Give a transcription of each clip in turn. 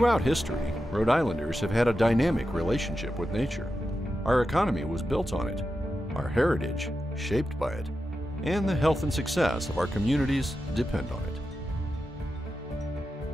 Throughout history, Rhode Islanders have had a dynamic relationship with nature. Our economy was built on it, our heritage shaped by it, and the health and success of our communities depend on it.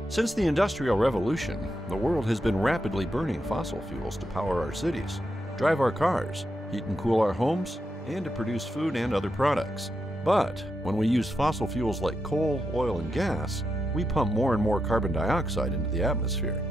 Since the Industrial Revolution, the world has been rapidly burning fossil fuels to power our cities, drive our cars, heat and cool our homes, and to produce food and other products. But when we use fossil fuels like coal, oil, and gas, we pump more and more carbon dioxide into the atmosphere.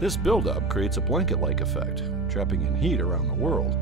This buildup creates a blanket like effect, trapping in heat around the world.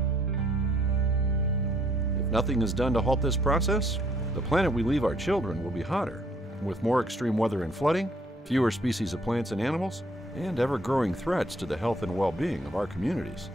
If nothing is done to halt this process, the planet we leave our children will be hotter, with more extreme weather and flooding, fewer species of plants and animals, and ever growing threats to the health and well being of our communities.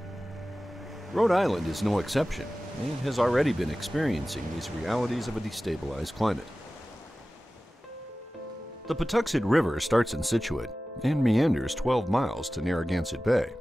Rhode Island is no exception and has already been experiencing these realities of a destabilized climate. The Pawtuxet River starts in Scituate and meanders 12 miles to Narragansett Bay.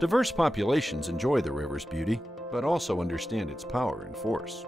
Diverse populations enjoy the river's beauty, but also understand its power and force.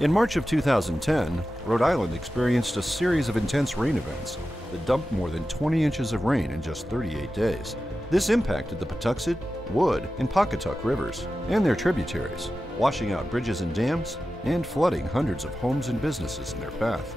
In March of 2010, Rhode Island experienced a series of intense rain events that dumped more than 20 inches of rain in just 38 days. This impacted the Pawtuxet, Wood, and Pawcatuck rivers and their tributaries, washing out bridges and dams and flooding hundreds of homes and businesses in their path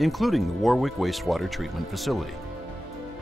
including the Warwick Wastewater Treatment Facility.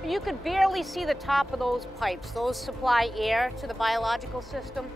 You could barely see the top of those pipes. Those supply air to the biological system.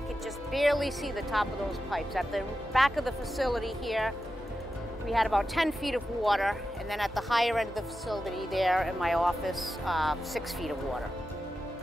You could just barely see the top of those pipes. At the back of the facility here, we had about 10 feet of water, and then at the higher end of the facility there in my office, uh, six feet of water.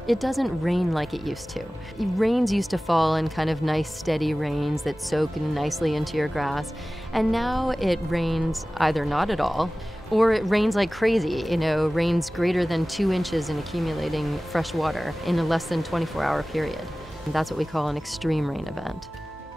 It doesn't rain like it used to. Rains used to fall in kind of nice steady rains that soak nicely into your grass. And now it rains either not at all or it rains like crazy, you know, rains greater than two inches in accumulating fresh water in a less than 24 hour period. And that's what we call an extreme rain event.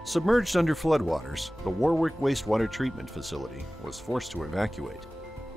Submerged under floodwaters, the Warwick Wastewater Treatment Facility was forced to evacuate.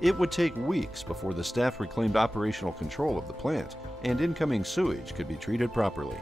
It would take weeks before the staff reclaimed operational control of the plant and incoming sewage could be treated properly.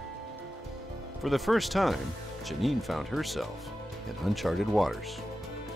For the first time, Janine found herself in uncharted waters.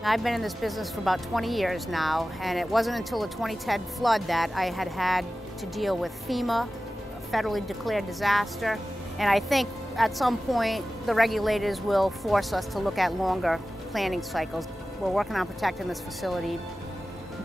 I've been in this business for about 20 years now, and it wasn't until the 2010 flood that I had had to deal with FEMA, a federally declared disaster, and I think at some point the regulators will force us to look at longer planning cycles. We're working on protecting this facility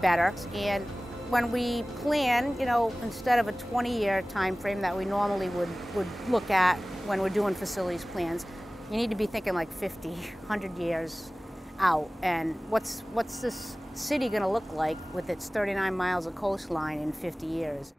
better. And when we plan, you know, instead of a 20-year time frame that we normally would, would look at when we're doing facilities plans, you need to be thinking like 50, 100 years out. And what's, what's this city going to look like with its 39 miles of coastline in 50 years?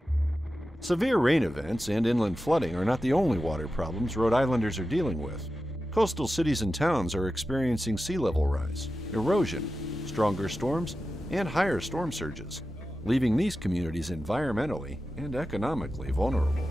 Severe rain events and inland flooding are not the only water problems Rhode Islanders are dealing with. Coastal cities and towns are experiencing sea level rise, erosion, stronger storms, and higher storm surges, leaving these communities environmentally and economically vulnerable.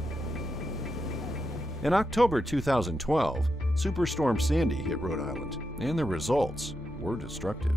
In October 2012, Superstorm Sandy hit Rhode Island, and the results were destructive.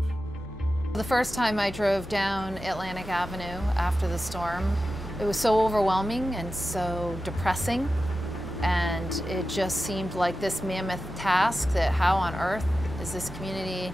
The first time I drove down Atlantic Avenue after the storm, it was so overwhelming and so depressing, and it just seemed like this mammoth task that how on earth is this community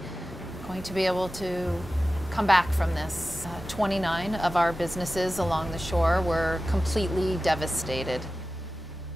going to be able to come back from this. Uh, 29 of our businesses along the shore were completely devastated.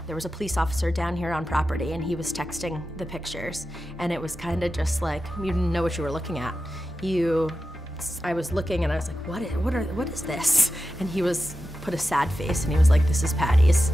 There was a police officer down here on property and he was texting the pictures and it was kind of just like you didn't know what you were looking at. You I was looking and I was like, what is, what are what is this? And he was put a sad face and he was like, this is Paddy's.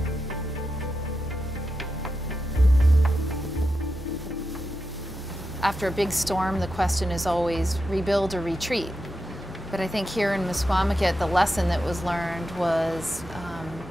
After a big storm, the question is always rebuild or retreat. But I think here in Misquamicut, the lesson that was learned was um,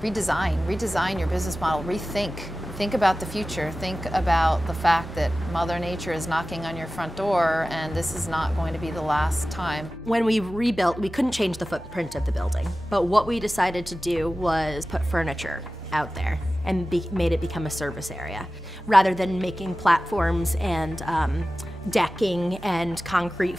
redesign, redesign your business model, rethink. Think about the future. Think about the fact that Mother Nature is knocking on your front door and this is not going to be the last time. When we rebuilt, we couldn't change the footprint of the building. But what we decided to do was put furniture out there and be, made it become a service area rather than making platforms and um, decking and concrete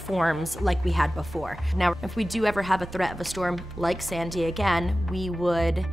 forms like we had before. Now, if we do ever have a threat of a storm like Sandy again, we would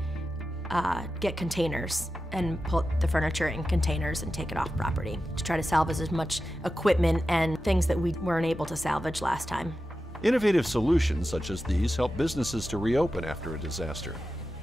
uh, get containers and put the furniture in containers and take it off property to try to salvage as much equipment and things that we weren't able to salvage last time. Innovative solutions such as these help businesses to reopen after a disaster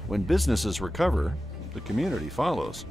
When businesses recover, the community follows.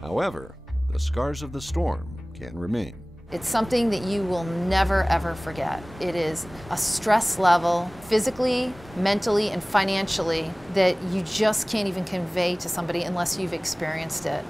However, the scars of the storm can remain. It's something that you will never ever forget. It is a stress level, physically, mentally, and financially, that you just can't even convey to somebody unless you've experienced it.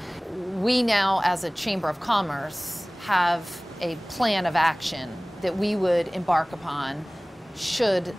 We now, as a Chamber of Commerce, have a plan of action that we would embark upon should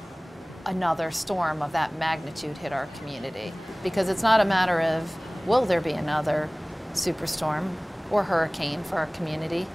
another storm of that magnitude hit our community. Because it's not a matter of will there be another superstorm or hurricane for our community.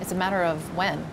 It's a matter of when.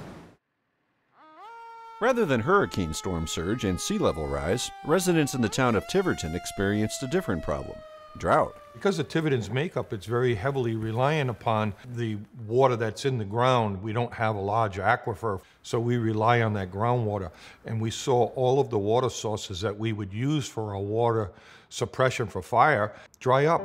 Rather than hurricane storm surge and sea level rise, residents in the town of Tiverton experienced a different problem drought. Because of Tiverton's makeup, it's very heavily reliant upon the water that's in the ground. We don't have a large aquifer, so we rely on that groundwater. And we saw all of the water sources that we would use for our water suppression for fire dry up.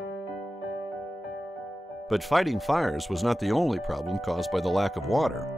But fighting fires was not the only problem caused by the lack of water.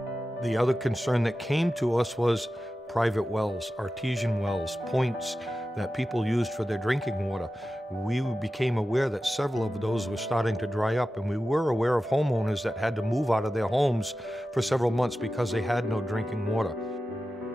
The other concern that came to us was private wells, artesian wells, points that people used for their drinking water. We became aware that several of those were starting to dry up, and we were aware of homeowners that had to move out of their homes for several months because they had no drinking water.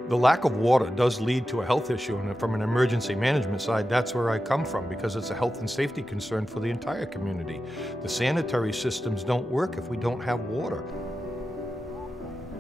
The lack of water does lead to a health issue, and from an emergency management side, that's where I come from because it's a health and safety concern for the entire community. The sanitary systems don't work if we don't have water.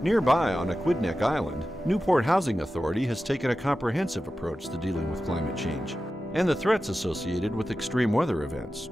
Nearby on Aquidneck Island, Newport Housing Authority has taken a comprehensive approach to dealing with climate change and the threats associated with extreme weather events.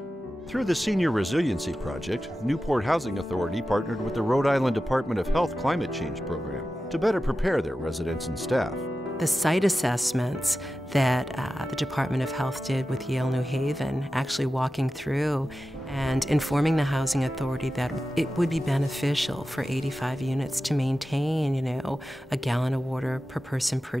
Through the Senior Resiliency Project, Newport Housing Authority partnered with the Rhode Island Department of Health Climate Change Program to better prepare their residents and staff. The site assessments that uh, the Department of Health did with Yale New Haven, actually walking through and informing the housing authority that it would be beneficial for 85 units to maintain, you know, a gallon of water per person per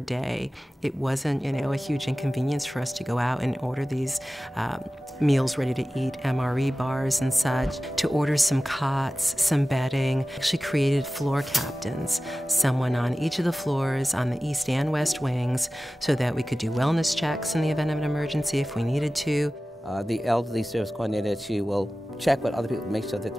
day. It wasn't, you know, a huge inconvenience for us to go out and order these um, meals ready to eat, MRE bars and such, to order some cots, some bedding. Actually created floor captains, someone on each of the floors on the east and west wings, so that we could do wellness checks in the event of an emergency if we needed to. Uh, the elderly service coordinator, she will check with other people, to make sure that the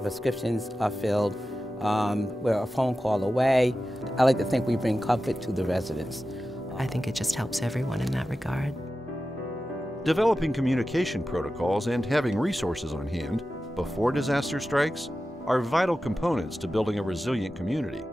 prescriptions are filled. Um, we're a phone call away. I like to think we bring comfort to the residents. I think it just helps everyone in that regard. Developing communication protocols and having resources on hand before disaster strikes are vital components to building a resilient community.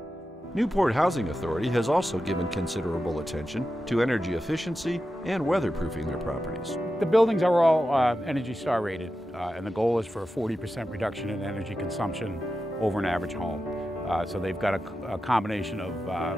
Newport Housing Authority has also given considerable attention to energy efficiency and weatherproofing their properties. The buildings are all uh, Energy Star rated, uh, and the goal is for a 40% reduction in energy consumption over an average home. Uh, so they've got a, a combination of uh,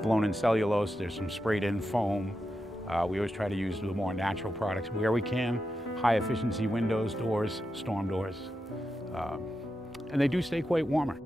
blown-in cellulose, there's some sprayed-in foam. Uh, we always try to use the more natural products where we can. High-efficiency windows, doors, storm doors. Um, and they do stay quite warmer.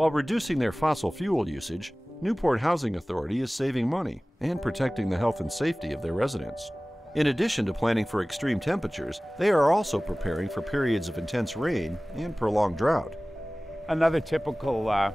While reducing their fossil fuel usage, Newport Housing Authority is saving money and protecting the health and safety of their residents. In addition to planning for extreme temperatures, they are also preparing for periods of intense rain and prolonged drought. Another typical uh,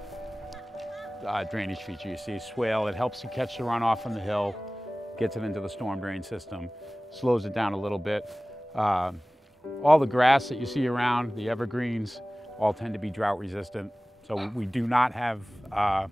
uh, drainage feature you see swale. It helps to catch the runoff from the hill, gets it into the storm drain system, slows it down a little bit. Uh, all the grass that you see around, the evergreens, all tend to be drought resistant. So we do not have uh,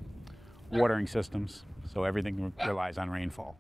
watering systems, so everything relies on rainfall.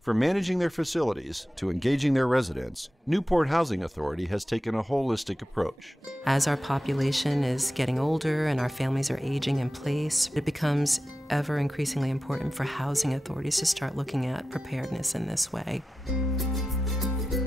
From managing their facilities to engaging their residents, Newport Housing Authority has taken a holistic approach. As our population is getting older and our families are aging in place, it becomes ever increasingly important for housing authorities to start looking at preparedness in this way.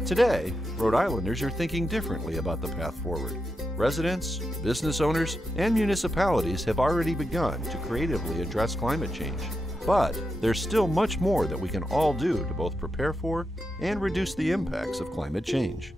Today, Rhode Islanders are thinking differently about the path forward. Residents, business owners, and municipalities have already begun to creatively address climate change. But there's still much more that we can all do to both prepare for and reduce the impacts of climate change.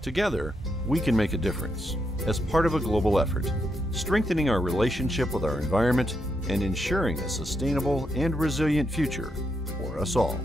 Together, we can make a difference as part of a global effort, strengthening our relationship with our environment and ensuring a sustainable and resilient future for us all.